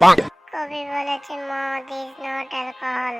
কবি বলেছে মদ is not alcohol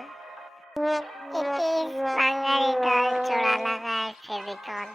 it is Bengali দল চোরা লাগায় ফেভিকল।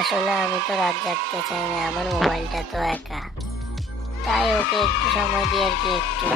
আসলে আমি তো রাত জাগতে চাই না আমার মোবাইলটা তো একা। তাই ওকে একটু সময় দিয়ে আর কি একটু।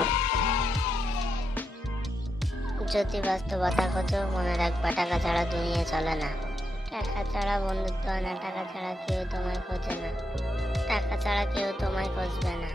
যদি বাস্তবতা খোঁজো মনে রাখবা টাকা ছাড়া দুনিয়া চলে না। টাকা ছাড়া বন্ধুত্ব হয় না টাকা ছাড়া কেউ তোমায় খোঁজে না। টাকা ছাড়া কেউ তোমায় খুঁজবে না।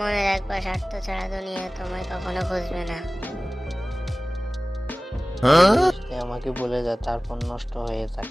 মনে রাখবা স্বার্থ ছাড়া দুনিয়া তোমায় কখনো খুঁজবে না। আমাকে বলে যায় তার ফোন নষ্ট হয়ে যাক।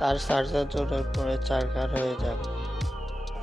তার চার্জার জোরের পরে চার্জার হয়ে যাক।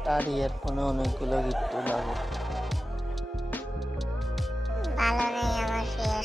তার ইয়ারফোনে অনেকগুলো গিফট লাগে ভালো নেই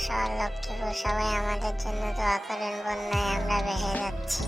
শহর লক্ষ্মীপুর সবাই আমাদের জন্য দোয়া করেন বন্যায় আমরা ভেসে যাচ্ছি।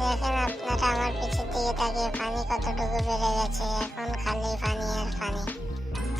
দেখেন আপনারা আমার পিছের দিকে তাকিয়ে পানি কতটুকু বেড়ে গেছে এখন খালি পানি আর পানি।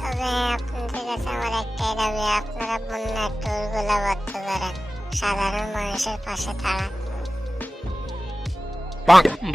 তবে আপনাদের কাছে আমার একটাই দাবি আপনারা বন্যার করেন সাধারণ মানুষের পাশে দাঁড়ান।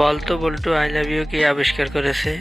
বলতো বল্টু আই লাভ ইউ কি আবিষ্কার করেছে?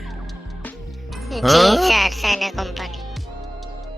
জি স্যার চায়না কোম্পানি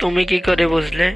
তুমি কি করে বুঝলে?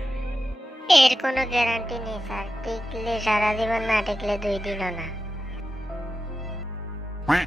এর কোনো গ্যারান্টি নেই স্যার। টিকলে সারা জীবন না টিকলে দুই দিনও না।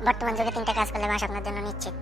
বর্তমান যুগে তিনটা কাজ করলে মাস আপনার জন্য নিশ্চিত।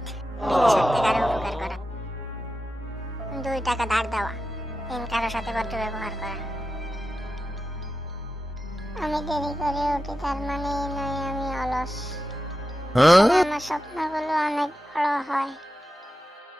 বিশেষ সাথে কারও উপকার করা। দুই টাকা ধার দেওয়া। তিন কারোর সাথে বদ্ধ ব্যবহার করা। আমি দেরি করে উঠি তার মানে এই নয় আমি অলস। আমার স্বপ্নগুলো অনেক বড় হয়।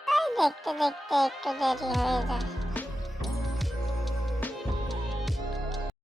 তাই দেখতে দেখতে একটু দেরি হয়ে যায়।